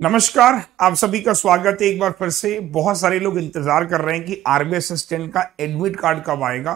नमस्कार, आप सभी का स्वागत है। एक बार फिर से बहुत सारे लोग इंतज़ार कर रहे हैं कि आरबी असिस्टेंट का एडमिट कार्ड कब आएगा।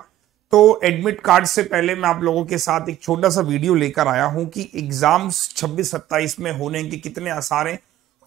तो एडमिट कार्ड से पहले मैं आप लोगों के साथ एक छोटा सा वीडियो लेकर आया हूँ कि एग्ज़ाम्स 26-27 में होने के कितने आसार हैं।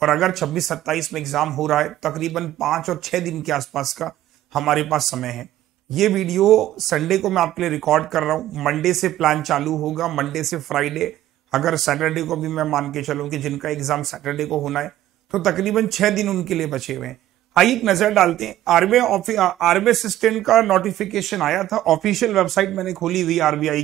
और अगर 26-27 में एग्ज़ाम हो रहा है, तकरीबन पाँच और छह दिन के आसपास का हमारे पास समय है। ये वीडियो संडे को मैं आपके लिए रिकॉर्ड कर रहा हूँ। मंडे से प्लान चालू होगा, मंडे से फ्राइडे। अगर सैटरडे को भी मैं मान के चलूँ कि जिनका एग्ज़ाम सैटरडे को होना है तो तकरीबन छह दिन उनके लिए बचे हुए हैं। आइए एक नज़र डालते हैं, आरबीआई आरबीआई असिस्टेंट का नोटिफिकेशन आया था ऑफिशियल वेबसाइट मैंने खोली हुई आरबीआई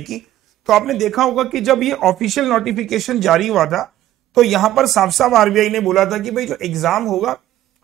की। तो आपने देखा होगा कि जब ये ऑफिशियल नोटिफिकेशन जारी हुआ था तो यहाँ पर साफ़ साफ़ आरबीआई ने बोला था कि भाई जो एग्ज़ाम होगा,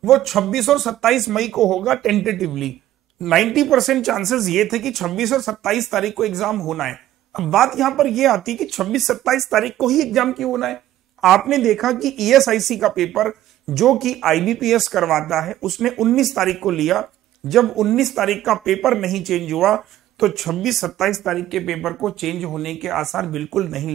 वो 26 और 27 मई को होगा टेंटेटिवली 90 परसेंट चांसेस ये थे कि 26 और 27 तारीख को एग्ज़ाम होना है। अब बात यहाँ पर यह आती है कि 26-27 तारीख को ही एग्ज़ाम क्यों होना है? आपने देखा कि ईएसआईसी e का पेपर जो कि आईबीपीएस करवाता है, उसने 19 तारीख को लिया। जब 19 तारीख का पेपर नहीं चेंज हुआ तो 26-27 तारीख के पेपर को चेंज होने के आसार बिल्कुल नहीं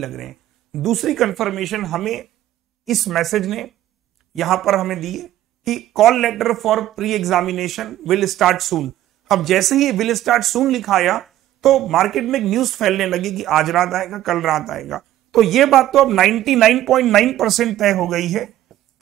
लग रहे हैं। दूसरी कंफर्मेशन हमें इस मैसेज ने यहाँ पर हमें दी कि call letter for pre examination will start soon अब जैसे ही विल स्टार्ट सून लिखाया तो मार्केट में एक न्यूज़ फैलने लगी कि आज रात आएगा, कल रात आएगा। तो ये बात तो अब 99.9 परसेंट तय हो गई है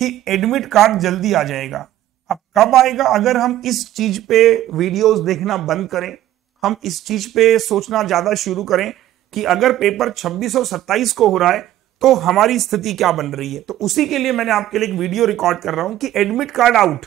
कि एडमिट कार्ड जल्दी आ जाएगा। अब कब आएगा? अगर हम इस चीज़ पे वीडियोस देखना बंद करें, हम इस चीज़ पे सोचना ज़्यादा शुरू करें कि अगर पेपर 26 और 27 को हो रहा है तो हमारी स्थिति क्या बन रही है? तो उसी के लिए मैंने आपके लिए एक वीडियो रिकॉर्ड कर रहा हूँ कि एडमिट कार्ड आउट।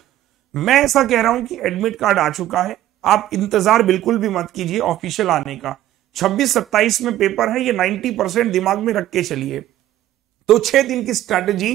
मैं ऐसा कह रहा हूँ कि एडमिट कार्ड आ चुका है। आप इंतज़ार बिल्कुल भी मत कीजिए ऑफिशियल आने का। 26-27 में पेपर है, ये 90 परसेंट दिमाग में रख के चलिए। तो छह दिन की स्ट्रैटेजी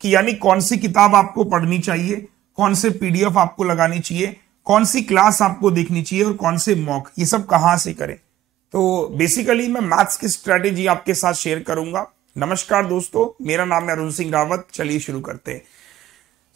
कि यानी कौन सी किताब आपको पढ़नी चाहिए, कौन से पीडीएफ आपको लगानी चाहिए, कौन सी क्लास आपको देखनी चाहिए और कौन से मॉक ये सब कहाँ से करें। तो बेसिकली मैं मैथ्स की स्ट्रैटेजी आपके साथ शेयर करूँगा। नमस्कार दोस्तों, मेरा नाम है अरुण सिंह रावत, चलिए शुरू करते हैं।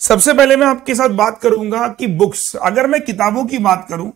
सबसे पहले मैं आपके साथ बात करूँगा कि बुक्स, अगर मैं किताबों की बात करूँ,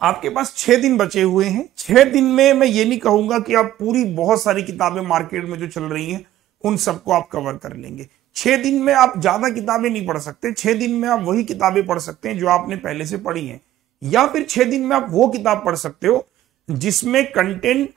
आपके पास छह दिन बचे हुए हैं। छह दिन में मैं ये नहीं कहूँगा कि आप पूरी बहुत सारी किताबें मार्केट में जो चल रही हैं, उन सबको आप कवर कर लेंगे। छह दिन में आप ज़्यादा किताबें नहीं पढ़ सकते। छह दिन में आप वही किताबें पढ़ सकते हैं जो आपने पहले से पढ़ी हैं। या फिर छह दिन में आप वो किताब पढ़ सकते हो जिसमें कंटेंट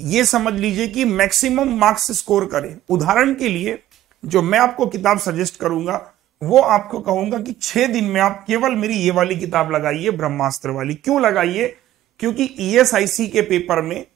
ये समझ लीजिए कि मैक्सिमम मार्क्स स्कोर करे। उदाहरण के लिए जो मैं आपको किताब सजेस्ट करूँगा वो आपको कहूँगा कि छह दिन में आप केवल मेरी ये वाली किताब लगाइए, ब्रह्मास्त्र वाली। क्यों लगाइए? क्योंकि ईएसआईसी e के पेपर में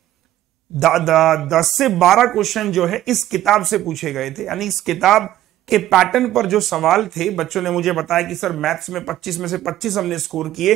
दस से बारह क्वेश्चन जो है, इस किताब से पूछे गए थे। यानी इस किताब के पैटर्न पर जो सवाल थे, बच्चों ने मुझे बताया कि सर मैथ्स में 25 में से 25 हमने स्कोर किए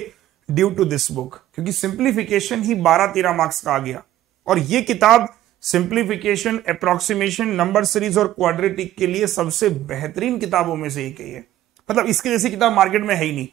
ड्यू टू दिस बुक क्योंकि सिंप्लीफिकेशन ही 12 13 मार्क्स का आ गया। और ये किताब सिंप्लीफिकेशन अप्रोक्सीमेशन नंबर सीरीज़ और क्वाड्रेटिक के लिए सबसे बेहतरीन किताबों में से एक है मतलब इसके जैसी किताब मार्केट में है ही नहीं।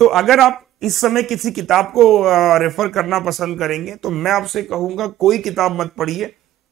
तो अगर आप इस समय किसी किताब को रेफर करना पसंद करेंगे तो मैं आपसे कहूँगा, कोई किताब मत पढ़िए,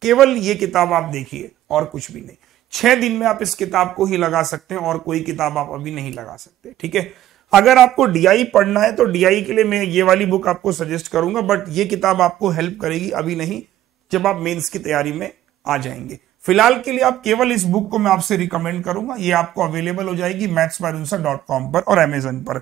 केवल ये किताब आप देखिए और कुछ भी नहीं। छह दिन में आप इस किताब को ही लगा सकते हैं और कोई किताब आप अभी नहीं लगा सकते, ठीक है? अगर आपको डीआई पढ़ना है तो डीआई के लिए मैं ये वाली बुक आपको सजेस्ट करूँगा बट ये किताब आपको हेल्प करेगी, अभी नहीं। जब आप मेंस की तैयारी में आ जाएँगे। फ़िलहाल के लिए आप केवल इस बुक को मैं आपसे रिकमेंड करूँगा। ये आपको अवेलेबल हो जाएगी मैथ्स पर और अमेजन पर।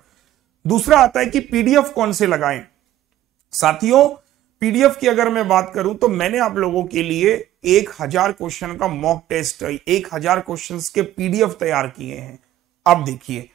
दूसरा आता है कि पीडीएफ कौन से लगाएँ? साथियों पीडीएफ की अगर मैं बात करूँ तो मैंने आप लोगों के लिए एक हज़ार क्वेश्चन का मॉक टेस्ट एक हज़ार क्वेश्चन के पीडीएफ तैयार किए हैं। अब देखिए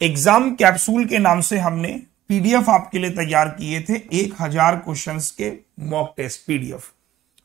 एग्ज़ाम कैप्सूल के नाम से हमने पीडीएफ आपके लिए तैयार किए थे एक हज़ार क्वेश्चन के मॉक टेस्ट पीडीएफ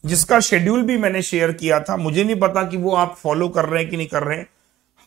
जिसका शेड्यूल भी मैंने शेयर किया था, मुझे नहीं पता कि वो आप फॉलो कर रहे हैं कि नहीं कर रहे हैं।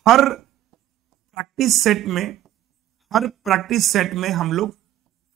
हर प्रैक्टिस सेट में, हर प्रैक्टिस सेट में हम लोग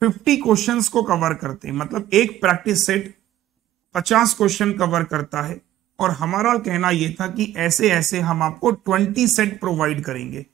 50 क्वेश्चंस को कवर करते हैं। मतलब एक प्रैक्टिस सेट 50 क्वेश्चन कवर करता है। और हमारा कहना यह था कि ऐसे ऐसे हम आपको 20 सेट प्रोवाइड करेंगे,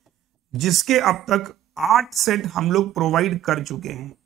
जिसके अब तक आठ सेट हम लोग प्रोवाइड कर चुके हैं।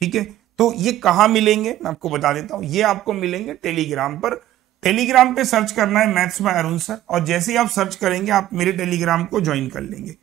ठीक है? तो ये कहा मिलेंगे? मैं आपको बता देता हूँ। ये आपको मिलेंगे टेलीग्राम पर। टेलीग्राम पे सर्च करना है मैथ्स बाय अरुण सर, और जैसे ही आप सर्च करेंगे, आप मेरे टेलीग्राम को ज्वाइन कर लेंगे।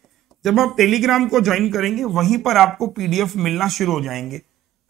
जब आप टेलीग्राम को ज्वाइन करेंगे, वहीं पर आपको पीडीएफ मिलना शुरू हो जाएँगे।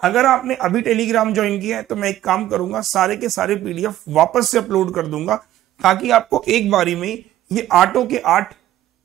अगर आपने अभी टेलीग्राम ज्वाइन किया है तो मैं एक काम करूँगा, सारे के सारे पीडीएफ वापस से अपलोड कर दूँगा, ताकि आपको एक बारी में ये आठों के आठ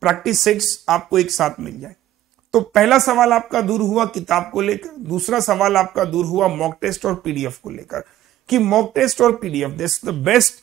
प्रैक्टिस सेट्स आपको एक साथ मिल जाए। तो पहला सवाल आपका दूर हुआ किताब को लेकर, दूसरा सवाल आपका दूर हुआ मॉक टेस्ट और पीडीएफ को लेकर, कि मॉक टेस्ट और PDF this the best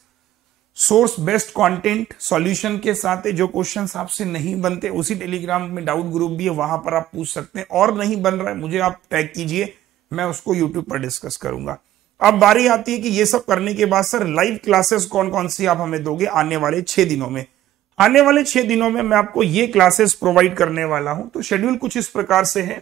source best content solution के साथ है, जो क्वेश्चन आपसे नहीं बनते, उसी टेलीग्राम में डाउट ग्रुप भी है, वहाँ पर आप पूछ सकते हैं, और नहीं बन रहा है, मुझे आप टैग कीजिए, मैं उसको यूट्यूब पर डिस्कस करूँगा। अब बारी आती है कि ये सब करने के बाद सर लाइव क्लासेस कौन कौन सी आप हमें दोगे आने वाले छह दिनों में? आने वाले छह दिनों में मैं आपको ये क्लासेस प्रोवाइड करने वाला हूँ। तो शेड्यूल कुछ इस प्रकार से है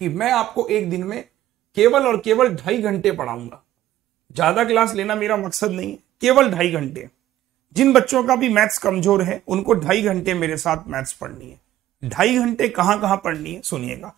कि मैं आपको एक दिन में केवल और केवल ढाई घंटे पढ़ाऊँगा। ज़्यादा क्लास लेना मेरा मकसद नहीं है, केवल ढाई घंटे। जिन बच्चों का भी मैथ्स कमज़ोर है, उनको ढाई घंटे मेरे साथ मैथ्स पढ़नी है। ढाई घंटे कहाँ कहाँ पढ़नी है, सुनिएगा।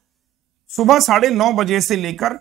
सुबह साढ़े नौ बजे से लेकर,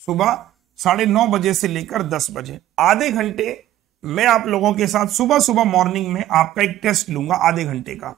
सुबह साढ़े नौ बजे से लेकर दस बजे, आधे घंटे मैं आप लोगों के साथ सुबह सुबह मॉर्निंग में आपका एक टेस्ट लूँगा आधे घंटे का।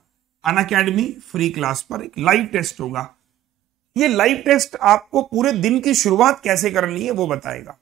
अन अकेडमी फ्री क्लास पर एक लाइव टेस्ट होगा। ये लाइव टेस्ट आपको पूरे दिन की शुरुआत कैसे करनी है वो बताएगा।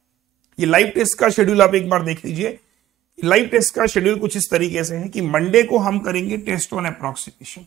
ये लाइव टेस्ट का शेड्यूल आप एक बार देख लीजिए। लाइव टेस्ट का शेड्यूल कुछ इस तरीके से है कि मंडे को हम करेंगे टेस्ट ऑन अप्रोक्सीमेशन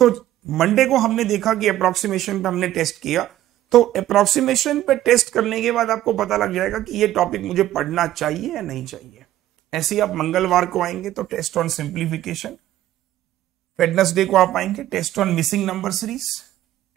तो मंडे को हमने देखा कि अप्रोक्सीमेशन पे हमने टेस्ट किया। तो अप्रोक्सीमेशन पे टेस्ट करने के बाद आपको पता लग जाएगा कि ये टॉपिक मुझे पढ़ना चाहिए या नहीं चाहिए। ऐसे ही आप मंगलवार को आएँगे तो टेस्ट ऑन सिंप्लीफिकेशन वेडनेसडे को आप आएँगे test on missing number series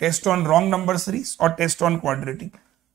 test on wrong number series और टेस्ट ऑन क्वाड्रेटिक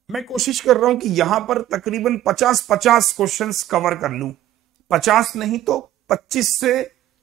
मैं कोशिश कर रहा हूँ कि यहाँ पर तकरीबन 50 50 क्वेश्चंस कवर कर लूँ। पचास नहीं तो पच्चीस से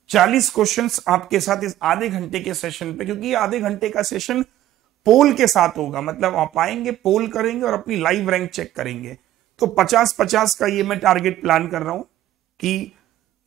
चालीस क्वेश्चंस आपके साथ इस आधे घंटे के सेशन पे, क्योंकि आधे घंटे का सेशन पोल के साथ होगा। मतलब आप आएँगे पोल करेंगे और अपनी लाइव रैंक चेक करेंगे। तो पचास पचास का ये मैं टारगेट प्लान कर रहा हूँ। कि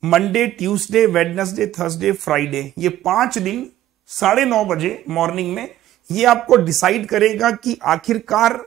Monday Tuesday Wednesday Thursday Friday ये पाँच दिन साढ़े नौ बजे मॉर्निंग में ये आपको डिसाइड करेगा कि आखिरकार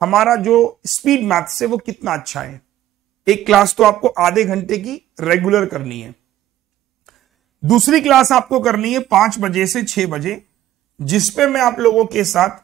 हमारा जो स्पीड मैथ से वो कितना अच्छा है। एक क्लास तो आपको आधे घंटे की रेगुलर करनी है। दूसरी क्लास आपको करनी है पाँच बजे से छह बजे जिसपे मैं आप लोगों के साथ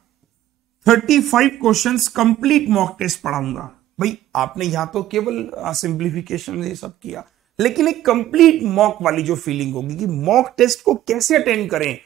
thirty five question complete mock test पढ़ाऊँगा। भाई, आपने यहाँ तो केवल सिंप्लीफिकेशन ये सब किया। लेकिन एक कंप्लीट मॉक वाली जो फीलिंग होगी कि मॉक टेस्ट को कैसे अटेंड करें?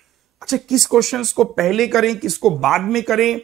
अच्छा किस क्वेश्चंस को पहले करें, किसको बाद में करें?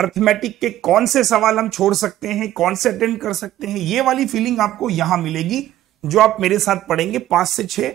अर्थमेटिक के कौन से सवाल हम छोड़ सकते हैं, कौन से अटेंड कर सकते हैं? ये वाली फीलिंग आपको यहाँ मिलेगी, जो आप मेरे साथ पढ़ेंगे पाँच से छह।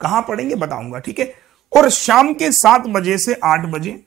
कहाँ पढ़ेंगे बताऊँगा, ठीक है? और शाम के सात बजे से आठ बजे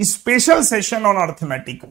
स्पेशल सेशन ऑन अर्थमेटिक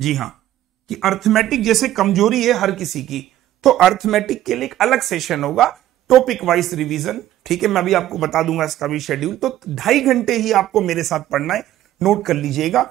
जी हाँ। कि अर्थमेटिक जैसे कमज़ोरी है हर किसी की तो अर्थमेटिक के लिए एक अलग सेशन होगा टॉपिक वाइज रिवीजन ठीक है, मैं भी आपको बता दूँगा इसका भी शेड्यूल तो ढाई घंटे ही आपको मेरे साथ पढ़ना है नोट कर लीजिएगा।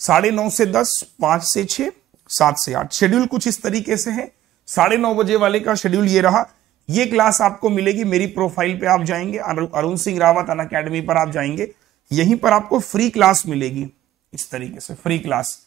साढ़े नौ से दस, पाँच से छह, सात से आठ। शेड्यूल कुछ इस तरीके से है। साढ़े नौ बजे वाले का शेड्यूल ये रहा। ये क्लास आपको मिलेगी मेरी प्रोफ़ाइल पे, आप जाएँगे। अरुण सिंह रावत अन अकेडमी पर आप जाएँगे। यहीं पर आपको फ्री क्लास मिलेगी। इस तरीके से फ्री क्लास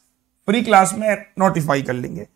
फ्री क्लास में नोटिफाई कर लेंगे।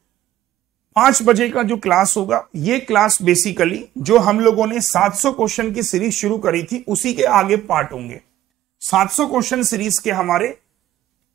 पाँच बजे का जो क्लास होगा, ये क्लास बेसिकली जो हम लोगों ने 700 क्वेश्चन की सीरीज़ शुरू करी थी, उसी के आगे पार्ट होंगे। 700 क्वेश्चन सीरीज़ के हमारे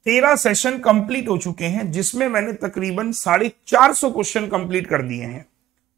तेरह सेशन कंप्लीट हो चुके हैं, जिसमें मैंने तकरीबन साढ़े चार सौ क्वेश्चन कंप्लीट कर दिए हैं।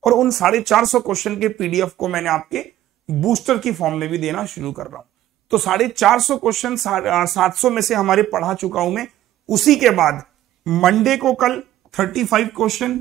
और उन साढ़े चार सौ क्वेश्चन के पीडीएफ को मैंने आपके बूस्टर की फॉर्म में भी देना शुरू कर रहा हूँ। तो साढ़े चार सौ क्वेश्चन सात सौ में से हमारे पढ़ा चुका हूँ मैं, उसी के बाद मंडे को कल थर्टी फाइव क्वेश्चन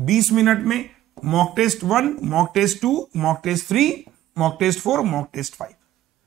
बीस मिनट में mock test one mock test two mock test three mock test four mock test five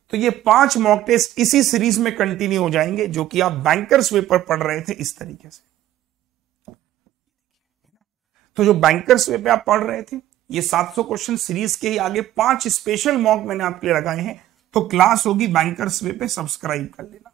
तो ये पाँच मॉक टेस्ट इसी सीरीज़ में कंटिन्यू हो जाएँगे, जो कि आप बैंकर्स वे पर पढ़ रहे थे इस तरीके से। तो जो बैंकर्स वे पे आप पढ़ रहे थे, ये 700 क्वेश्चन सीरीज़ के ही आगे पाँच स्पेशल मॉक मैंने आपके लिए लगाए हैं तो क्लास होगी बैंकर्स वे पे सब्सक्राइब कर लेना।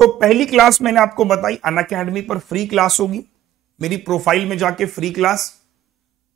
तो पहली क्लास मैंने आपको बताई, अन अकेडमी पर फ्री क्लास होगी, मेरी प्रोफ़ाइल में जाके फ्री क्लास।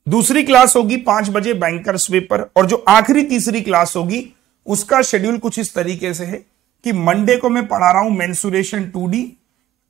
दूसरी क्लास होगी पाँच बजे बैंकर्स वे पर, और जो आखिरी तीसरी क्लास होगी, उसका शेड्यूल कुछ इस तरीके से है कि मंडे को मैं पढ़ा रहा हूँ मेन्सुरेशन टू डी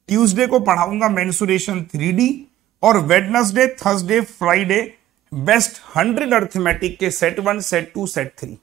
ट्यूजडे को पढ़ाऊँगा मेन्सुरेशन थ्री डी और Wednesday Thursday Friday best hundred arithmetic के set one set two set three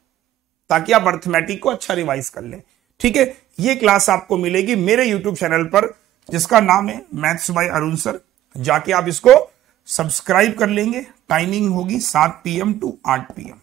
ताकि आप अर्थमेटिक को अच्छा रिवाइज कर लें। ठीक है? ये क्लास आपको मिलेगी मेरे यूट्यूब चैनल पर, जिसका नाम है मैथ्स बाय अरुण सर। जाके आप इसको सब्सक्राइब कर लेंगे। टाइमिंग होगी सात पीएम टू आठ पीएम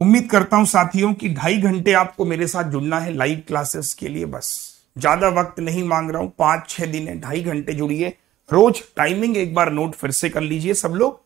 उम्मीद करता हूँ साथियों कि ढाई घंटे आपको मेरे साथ जुड़ना है लाइव क्लासेस के लिए बस। ज़्यादा वक्त नहीं मांग रहा हूँ, पाँच छह दिन है, ढाई घंटे जुड़िए। रोज टाइमिंग एक बार नोट फिर से कर लीजिए सब लोग।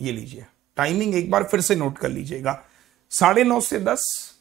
ये लीजिए टाइमिंग एक बार फिर से नोट कर लीजिएगा। साढ़े नौ से दस,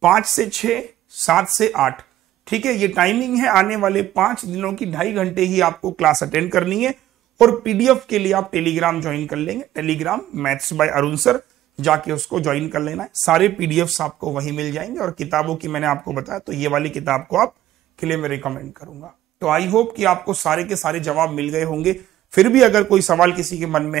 पाँच से छ सात से आठ। ठीक है, ये टाइमिंग है, आने वाले पाँच दिनों की, ढाई घंटे ही आपको क्लास अटेंड करनी है और पीडीएफ के लिए आप टेलीग्राम ज्वाइन कर लेंगे। Telegram maths by Arun sir जाके उसको ज्वाइन कर लेना है। सारे पीडीएफ आपको वहीं मिल जाएँगे और किताबों की मैंने आपको बताया तो ये वाली किताब को आप के लिए मैं रिकमेंड करूँगा। तो आई होप कि आपको सारे के सारे जवाब मिल गए होंगे। फिर भी अगर कोई सवाल किसी के मन में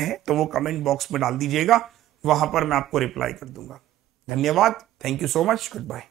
है तो वो कमेंट बॉक्स में डाल दीजिएगा, वहाँ पर मैं आपको रिप्लाई कर दूँगा। धन्यवाद। Thank you so much goodbye